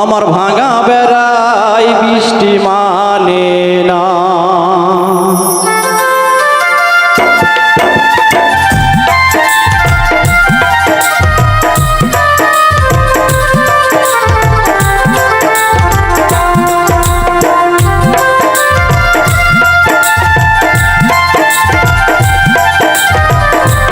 हमार भा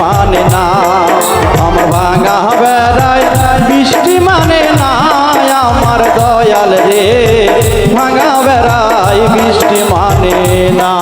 মানে না, আমার ভাঙা বেড়ায় বৃষ্টি মানে না, আমার দয়াল রে, ভাঙা বেড়ায় বৃষ্টি মানে না।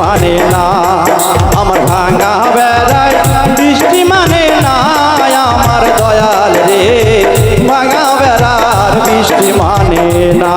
মানে না, আমার ভাঙা বেলায় বৃষ্টি মানে না, আমার দয়াল রে, ভাঙা বেলার বৃষ্টি মানে না।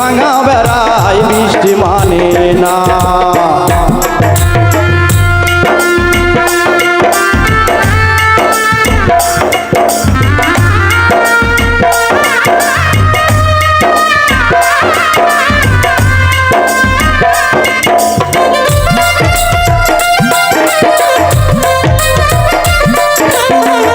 ভাঙা বেড়ায় বৃষ্টি মানে না।